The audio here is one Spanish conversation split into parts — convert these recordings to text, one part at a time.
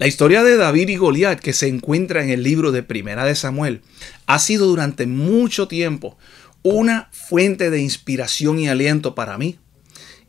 La historia de David y Goliat que se encuentra en el libro de Primera de Samuel ha sido durante mucho tiempo una fuente de inspiración y aliento para mí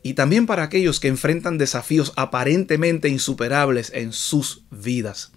y también para aquellos que enfrentan desafíos aparentemente insuperables en sus vidas.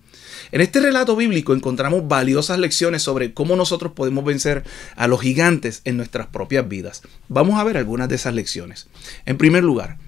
En este relato bíblico encontramos valiosas lecciones sobre cómo nosotros podemos vencer a los gigantes en nuestras propias vidas. Vamos a ver algunas de esas lecciones. En primer lugar,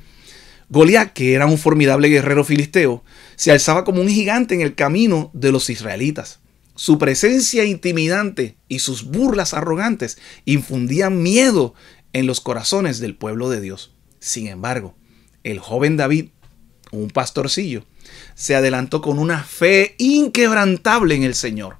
Goliat, que era un formidable guerrero filisteo, se alzaba como un gigante en el camino de los israelitas. Su presencia intimidante y sus burlas arrogantes infundían miedo en los corazones del pueblo de Dios. Sin embargo, el joven David, un pastorcillo, se adelantó con una fe inquebrantable en el Señor.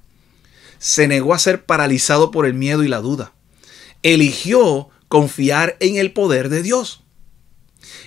Se negó a ser paralizado por el miedo y la duda. Eligió confiar en el poder de Dios.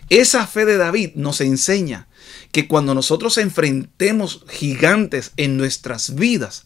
Esa fe de David nos enseña que cuando nosotros enfrentemos gigantes en nuestras vidas,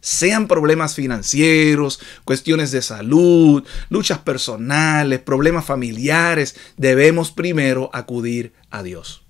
sean problemas financieros, cuestiones de salud, luchas personales, problemas familiares, debemos primero acudir a Dios.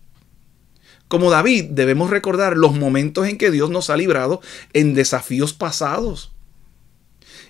Como David, debemos recordar los momentos en que Dios nos ha librado en desafíos pasados.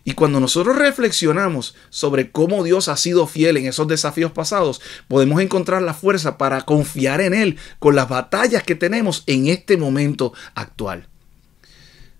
Y cuando nosotros reflexionamos sobre cómo Dios ha sido fiel en esos desafíos pasados, podemos encontrar la fuerza para confiar en Él con las batallas que tenemos en este momento actual.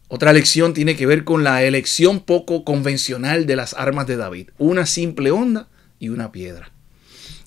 Otra lección tiene que ver con la elección poco convencional de las armas de David. Una simple onda y una piedra.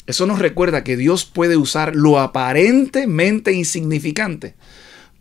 Eso nos recuerda que Dios puede usar lo aparentemente insignificante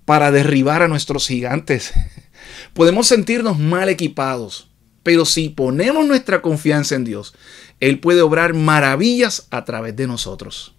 para derribar a nuestros gigantes. Podemos sentirnos mal equipados, pero si ponemos nuestra confianza en Dios, Él puede obrar maravillas a través de nosotros.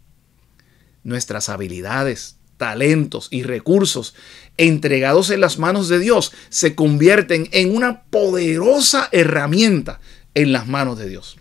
Nuestras habilidades, talentos y recursos entregados en las manos de Dios se convierten en una poderosa herramienta en las manos de Dios.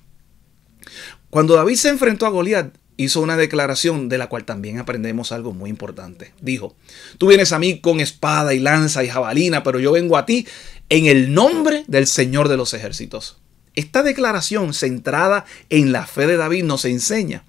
Cuando David se enfrentó a Goliat, hizo una declaración de la cual también aprendemos algo muy importante. Dijo, tú vienes a mí con espada y lanza y jabalina, pero yo vengo a ti en el nombre del Señor de los ejércitos. Esta declaración centrada en la fe de David nos enseña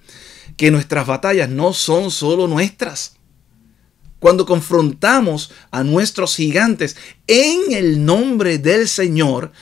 que nuestras batallas no son solo nuestras. Cuando confrontamos a nuestros gigantes en el nombre del Señor,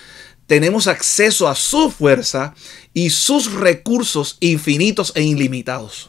tenemos acceso a su fuerza y sus recursos infinitos e ilimitados.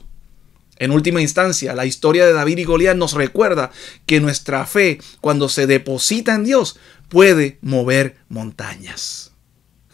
En última instancia, la historia de David y Goliat nos recuerda que nuestra fe, cuando se deposita en Dios, puede mover montañas.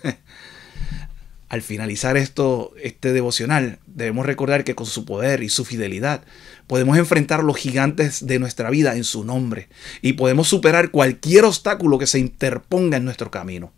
Al finalizar esto, este devocional, debemos recordar que con su poder y su fidelidad podemos enfrentar los gigantes de nuestra vida en su nombre y podemos superar cualquier obstáculo que se interponga en nuestro camino.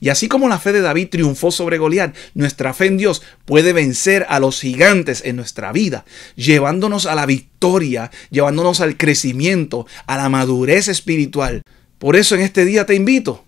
Y así como la fe de David triunfó sobre Goliat, nuestra fe en Dios puede vencer a los gigantes en nuestra vida, llevándonos a la victoria, llevándonos al crecimiento, a la madurez espiritual. Por eso en este día te invito,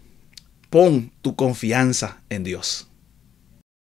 pon tu confianza en Dios.